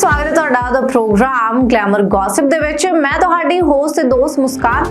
ਸਵਾਗਤ ਹੈ ਤੁਹਾਡਾ ਦਾ ਪ੍ਰੋਗਰਾਮ ਗਲੈਮਰ ਗੌਸਿਪ ਦੇ ਵਿੱਚ। ਮੈਂ ਤੁਹਾਡੀ ਹੋਸਟ ਤੇ ਦੋਸਤ ਮੁਸਕਾਨ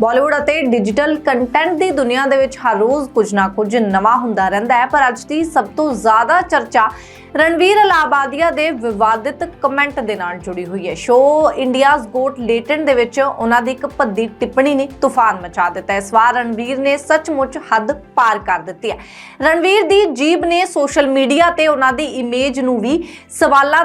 ਬਾਲੀਵੁੱਡ ਅਤੇ ਡਿਜੀਟਲ ਕੰਟੈਂਟ ਦੀ ਦੁਨੀਆ ਦੇ ਵਿੱਚ ਹਰ ਰੋਜ਼ ਕੁਝ ਨਾ ਕੁਝ ਨਵਾਂ ਹੁੰਦਾ ਰਹਿੰਦਾ ਹੈ। ਪਰ ਅੱਜ ਦੀ ਸਭ ਤੋਂ ਜ਼ਿਆਦਾ ਚਰਚਾ ਰਣਵੀਰ ਅਲਾਬਾਦੀਆ ਦੇ ਵਿਵਾਦਿਤ ਕਮੈਂਟ ਦੇ ਨਾਲ ਜੁੜੀ ਹੋਈ ਹੈ। ਸ਼ੋ ਇੰਡੀਆਜ਼ ਗੋਟ ਲੇਟੈਂਟ ਦੇ ਵਿੱਚ ਉਹਨਾਂ ਦੀ ਇੱਕ ਭੱਦੀ ਟਿੱਪਣੀ ਨੇ ਤੂਫਾਨ ਮਚਾ ਦਿੱਤਾ। ਇਸ ਵਾਰ ਰਣਵੀਰ ਨੇ ਸੱਚਮੁੱਚ ਹੱਦ ਪਾਰ ਕਰ ਦਿੱਤੀ ਹੈ। ਰਣਵੀਰ ਦੀ ਜੀਬ ਨੇ ਸੋਸ਼ਲ ਮੀਡੀਆ ਤੇ ਉਹਨਾਂ ਦੀ ਇਮੇਜ ਨੂੰ ਵੀ ਸਵਾਲਾਂ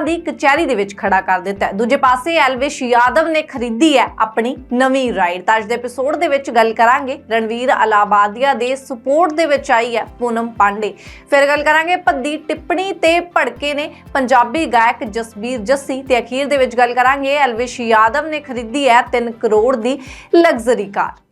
ਦੀ ਕਚਹਿਰੀ ਦੇ ਵਿੱਚ ਖੜਾ ਕਰ ਦਿੱਤਾ ਹੈ। ਦੂਜੇ ਪਾਸੇ ਐਲਵਿਸ਼ ਯਾਦਵ ਨੇ ਖਰੀਦੀ ਹੈ ਆਪਣੀ ਨਵੀਂ ਰਾਈਡ। ਤਾਂ ਅੱਜ ਦੇ ਐਪੀਸੋਡ ਦੇ ਵਿੱਚ ਗੱਲ ਕਰਾਂਗੇ। ਰਣਵੀਰ ਅਲਾਬਾਦੀਆ ਦੇ ਸਪੋਰਟ ਦੇ ਵਿੱਚ ਆਈ ਹੈ ਪੂਨਮ ਪਾਂਡੇ। ਫਿਰ ਗੱਲ ਕਰਾਂਗੇ ਭੱਦੀ ਟਿੱਪਣੀ ਤੇ ਭੜਕੇ ਨੇ ਪੰਜਾਬੀ ਗਾਇਕ ਜਸਬੀਰ ਜੱਸੀ ਤੇ ਅਖੀਰ ਦੇ ਵਿੱਚ ਗੱਲ ਕਰਾਂਗੇ ਅਲਵਿਸ਼ ਯਾਦਵ ਨੇ ਖਰੀਦੀ ਹੈ 3 ਕਰੋੜ ਦੀ ਲਗਜ਼ਰੀ ਕਾਰ।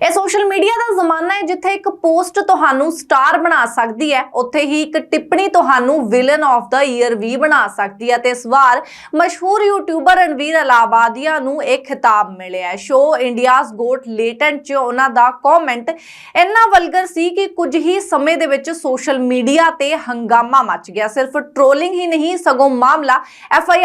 ਇਹ ਸੋਸ਼ਲ ਮੀਡੀਆ ਦਾ ਜ਼ਮਾਨਾ ਹੈ ਜਿੱਥੇ ਇੱਕ ਪੋਸਟ ਤੁਹਾਨੂੰ ਸਟਾਰ ਬਣਾ ਸਕਦੀ ਹੈ। ਉੱਥੇ ਹੀ ਇੱਕ ਟਿੱਪਣੀ ਤੁਹਾਨੂੰ ਵਿਲਨ ਆਫ ਦਾ ਈਅਰ ਵੀ ਬਣਾ ਸਕਦੀ ਹੈ ਤੇ ਇਸ ਵਾਰ ਮਸ਼ਹੂਰ ਯੂਟਿਊਬਰ ਰਣਵੀਰ ਅਲਾਬਾਦੀਆ ਨੂੰ ਇਹ ਖਿਤਾਬ ਮਿਲਿਆ ਹੈ। ਸ਼ੋ ਇੰਡੀਆਜ਼ ਗੋਟ ਲੇਟੈਂਟ 'ਚ ਉਹਨਾਂ ਦਾ ਕਮੈਂਟ ਇੰਨਾ ਵਲਗਰ ਸੀ ਕਿ ਕੁਝ ਹੀ ਸਮੇਂ ਦੇ ਵਿੱਚ ਸੋਸ਼ਲ ਮੀਡੀਆ ਤੇ ਹੰਗਾਮਾ ਮਚ ਗਿਆ। ਸਿਰਫ ਟ੍ਰੋਲਿੰਗ ਹੀ ਨਹੀਂ, ਸਗੋਂ ਮਾਮਲਾ ਐਫ ਆਈ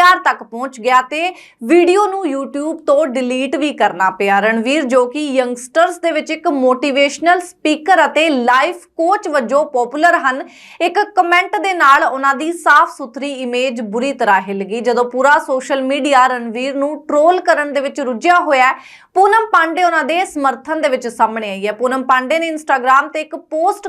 ਆਰ ਤੱਕ ਪਹੁੰਚ ਗਿਆ ਤੇ ਵੀਡੀਓ ਨੂੰ YouTube ਤੋਂ ਡਿਲੀਟ ਵੀ ਕਰਨਾ ਪਿਆ। ਰਣਵੀਰ ਜੋ ਕਿ ਯੰਗਸਟਰਸ ਦੇ ਵਿੱਚ ਇੱਕ ਮੋਟੀਵੇਸ਼ਨਲ ਸਪੀਕਰ ਅਤੇ ਲਾਈਫ ਕੋਚ ਵਜੋਂ ਪਪੂਲਰ ਹਨ। ਇੱਕ ਕਮੈਂਟ ਦੇ ਨਾਲ ਉਹਨਾਂ ਦੀ ਸਾਫ਼ ਸੁਥਰੀ ਇਮੇਜ ਬੁਰੀ ਤਰ੍ਹਾਂ ਹਿੱਲ ਗਈ। ਜਦੋਂ ਪੂਰਾ ਸੋਸ਼ਲ ਮੀਡੀਆ ਰਣਵੀਰ ਨੂੰ ਟ੍ਰੋਲ ਕਰਨ ਦੇ ਵਿੱਚ ਰੁੱਝਿਆ ਹੋਇਆ ਪੂਨਮ ਪਾਂਡੇ ਉਹਨਾਂ ਦੇ ਸਮਰਥਨ ਦੇ ਵਿੱਚ ਸਾਹਮਣੇ ਆਈ ਹੈ। ਪੂਨਮ ਪਾਂਡੇ ਨੇ ਇੰਸਟਾਗ੍ਰam ਤੇ ਇੱਕ ਪੋਸਟ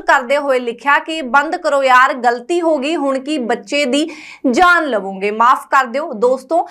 ਕਰਦੇ ਹੋਏ ਲਿਖਿਆ ਕਿ, ਬੰਦ ਕਰੋ ਯਾਰ, ਗਲਤੀ ਹੋ ਗਈ, ਹੁਣ ਕੀ ਬੱਚੇ ਦੀ ਜਾਨ ਲਵੋਗੇ? ਮਾਫ ਕਰ ਦਿਓ ਦੋਸਤੋ।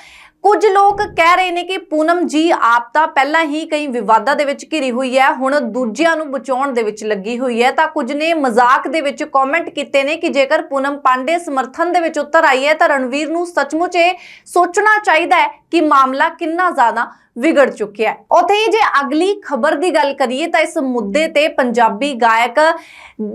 ਕੁਝ ਲੋਕ ਕਹਿ ਰਹੇ ਨੇ ਕਿ ਪੂਨਮ ਜੀ, ਆਪ ਤਾਂ ਪਹਿਲਾਂ ਹੀ ਕਈ ਵਿਵਾਦਾਂ ਦੇ ਵਿੱਚ ਘਿਰੀ ਹੋਈ ਹੈ, ਹੁਣ ਦੂਜਿਆਂ ਨੂੰ ਬਚਾਉਣ ਦੇ ਵਿੱਚ ਲੱਗੀ ਹੋਈ ਹੈ, ਤਾਂ ਕੁਝ ਨੇ ਮਜ਼ਾਕ ਦੇ ਵਿੱਚ ਕਮੈਂਟ ਕੀਤੇ ਨੇ ਕਿ ਜੇਕਰ ਪੂਨਮ ਪਾਂਡੇ ਸਮਰਥਨ ਦੇ ਵਿੱਚ ਉੱਤਰ ਆਈ ਹੈ, ਤਾਂ ਰਣਵੀਰ ਨੂੰ ਸੱਚਮੁੱਚ ਇਹ ਸੋਚਣਾ ਚਾਹੀਦਾ ਹੈ ਕਿ ਮਾਮਲਾ ਕਿੰਨਾ ਜ਼ਿਆਦਾ ਵਿਗੜ ਚੁੱਕਿਆ ਹੈ। ਉੱਥੇ ਹੀ ਜੇ ਅਗਲੀ ਖਬਰ ਦੀ ਗੱਲ ਕਰੀਏ, ਤਾਂ ਇਸ ਮੁੱਦੇ ਤੇ ਪੰਜਾਬੀ ਗਾਇਕ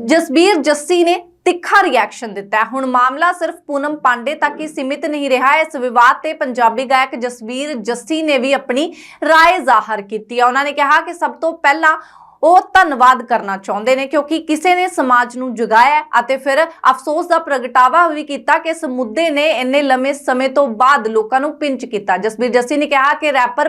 ਜਸਬੀਰ ਜੱਸੀ ਨੇ ਤਿੱਖਾ ਰਿਐਕਸ਼ਨ ਦਿੱਤਾ ਹੈ ਹੁਣ ਮਾਮਲਾ ਸਿਰਫ ਪੂਨਮ ਪਾਂਡੇ ਤੱਕ ਹੀ ਸੀਮਿਤ ਨਹੀਂ ਰਿਹਾ ਇਸ ਵਿਵਾਦ ਤੇ ਪੰਜਾਬੀ ਗਾਇਕ ਜਸਬੀਰ ਜੱਸੀ ਨੇ ਵੀ ਆਪਣੀ رائے ਜ਼ਾਹਰ ਕੀਤੀ ਹੈ ਉਹਨਾਂ ਨੇ ਕਿਹਾ ਕਿ ਸਭ ਤੋਂ ਪਹਿਲਾਂ ਉਹ ਧੰਨਵਾਦ ਕਰਨਾ ਚਾਹੁੰਦੇ ਨੇ ਕਿਉਂਕਿ ਕਿਸੇ ਨੇ ਸਮਾਜ ਨੂੰ ਜਗਾਇਆ ਅਤੇ ਫਿਰ ਅਫਸੋਸ ਦਾ ਪ੍ਰਗਟਾਵਾ ਵੀ ਕੀਤਾ ਕਿ ਇਸ ਮੁੱਦੇ ਨੇ ਇੰਨੇ ਲੰਮੇ ਸਮੇਂ ਤੋਂ ਬਾਅਦ ਲੋਕਾਂ ਨੂੰ ਪਿੰਚ ਕੀਤਾ। ਜਸਬੀਰ ਜੱਸੀ ਨੇ ਕਿਹਾ ਕਿ ਰੈਪਰ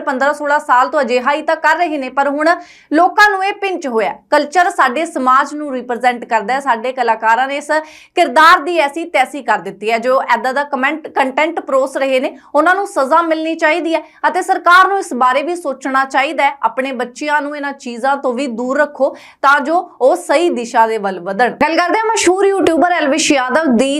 15-16 ਸਾਲ ਤੋਂ ਅਜਿਹਾ ਹੀ ਤਾਂ ਕਰ ਰਹੇ ਨੇ, ਪਰ ਹੁਣ ਲੋਕਾਂ ਨੂੰ ਇਹ ਪਿੰਚ ਹੋਇਆ। ਕਲਚਰ ਸਾਡੇ ਸਮਾਜ ਨੂੰ ਰਿਪਰੈਜ਼ੈਂਟ ਕਰਦਾ ਹੈ। ਸਾਡੇ ਕਲਾਕਾਰਾਂ ਨੇ ਇਸ ਕਿਰਦਾਰ ਦੀ ਐਸੀ ਤੈਸੀ ਕਰ ਦਿੱਤੀ ਹੈ। ਜੋ ਐਦਾਂ ਦਾ ਕਮੈਂਟ ਕੰਟੈਂਟ ਪਰੋਸ ਰਹੇ ਨੇ, ਉਹਨਾਂ ਨੂੰ ਸਜ਼ਾ ਮਿਲਣੀ ਚਾਹੀਦੀ ਹੈ ਅਤੇ ਸਰਕਾਰ ਨੂੰ ਇਸ ਬਾਰੇ ਵੀ ਸੋਚਣਾ ਚਾਹੀਦਾ ਹੈ। ਆਪਣੇ ਬੱਚਿਆਂ ਨੂੰ ਇਹਨਾਂ ਚੀਜ਼ਾਂ ਤੋਂ ਵੀ ਦੂਰ ਰੱਖੋ ਤਾਂ ਜੋ ਉਹ ਸਹੀ ਦਿਸ਼ਾ ਦੇ ਵੱਲ ਵਧਣ। ਗੱਲ ਕਰਦੇ ਹਾਂ ਮਸ਼ਹੂਰ ਯੂਟਿਊਬਰ ਐਲਵਿਸ਼ ਯਾਦਵ ਦੀ,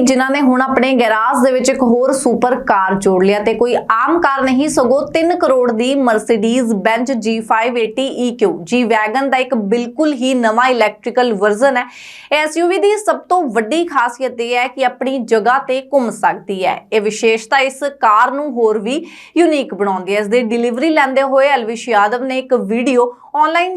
ਜਿਨ੍ਹਾਂ ਨੇ ਹੁਣ ਆਪਣੇ ਗੈਰਾਜ ਦੇ ਵਿੱਚ ਇੱਕ ਹੋਰ ਸੁਪਰ ਕਾਰ ਜੋੜ ਲਿਆ ਤੇ ਕੋਈ ਆਮ ਕਾਰ ਨਹੀਂ, ਸਗੋਂ 3 ਕਰੋੜ ਦੀ Mercedes Benz G580 EQ G wagon ਦਾ ਇੱਕ ਬਿਲਕੁਲ ਹੀ ਨਵਾਂ ਇਲੈਕਟ੍ਰੀਕਲ ਵਰਜ਼ਨ ਹੈ। ਇਹ SUV ਦੀ ਸਭ ਤੋਂ ਵੱਡੀ ਖਾਸੀਅਤ ਇਹ ਹੈ ਕਿ ਆਪਣੀ ਜਗ੍ਹਾ ਤੇ ਘੁੰਮ ਸਕਦੀ ਹੈ। ਇਹ ਵਿਸ਼ੇਸ਼ਤਾ ਇਸ ਕਾਰ ਨੂੰ ਹੋਰ ਵੀ ਯੂਨੀਕ ਬਣਾਉਂਦੀ ਹੈ। ਇਸ ਦੀ ਡਿਲੀਵਰੀ ਲੈਂਦੇ ਹੋਏ ਐਲਵਿਸ਼ ਯਾਦਵ ਨੇ ਇੱਕ ਵੀਡੀਓ ਆਨਲਾਈਨ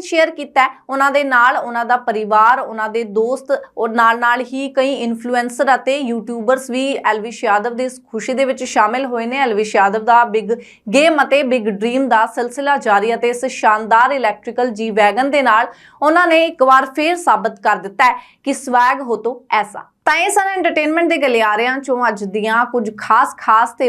ਸ਼ੇਅਰ ਕੀਤਾ ਉਹਨਾਂ ਦੇ ਨਾਲ, ਉਹਨਾਂ ਦਾ ਪਰਿਵਾਰ, ਉਹਨਾਂ ਦੇ ਦੋਸਤ, ਔਰ ਨਾਲ ਨਾਲ ਹੀ ਕਈ ਇਨਫਲੂਐਂਸਰ ਅਤੇ ਯੂਟਿਊਬਰਸ ਵੀ ਐਲਵਿਸ਼ ਯਾਦਵ ਦੀ ਇਸ ਖੁਸ਼ੀ ਦੇ ਵਿੱਚ ਸ਼ਾਮਿਲ ਹੋਏ ਨੇ। ਐਲਵਿਸ਼ ਯਾਦਵ ਦਾ ਬਿਗ ਗੇਮ ਅਤੇ ਬਿਗ ਡ੍ਰੀਮ ਦਾ ਸਿਲਸਿਲਾ ਜਾਰੀ ਅਤੇ ਇਸ ਸ਼ਾਨਦਾਰ ਇਲੈਕਟ੍ਰੀਕਲ ਜੀ ਵੈਗਨ ਦੇ ਨਾਲ ਉਹਨਾਂ ਨੇ ਇੱਕ ਵਾਰ ਫੇਰ ਸਾਬਤ ਕਰ ਦਿੱਤਾ ਹੈ ਕਿ ਸਵੈਗ ਹੋ ਤੋ ਐਸਾ। ਤਾਂ ਇਹ ਸਨ ਐਂਟਰਟੇਨਮੈਂਟ ਦੇ ਗਲਿਆਰਿਆਂ ਚੋਂ ਅੱਜ ਦੀਆਂ ਕੁਝ ਖਾਸ-ਖਾਸ ਤੇ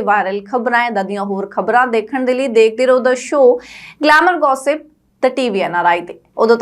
ਵਾਇਰਲ ਖਬਰਾਂ ਇਦਾਂ ਦੀਆਂ ਹੋਰ ਖਬਰਾਂ ਦੇਖਣ ਦੇ ਲਈ ਦੇਖਦੇ ਰਹੋ ਦਾ ਸ਼ੋ ਗਲੈਮਰ ਗੌਸਿਪ ਤੇ ਟੀਵੀ ਐਨਆਰਆਈ ਤੇ ਉਦੋਂ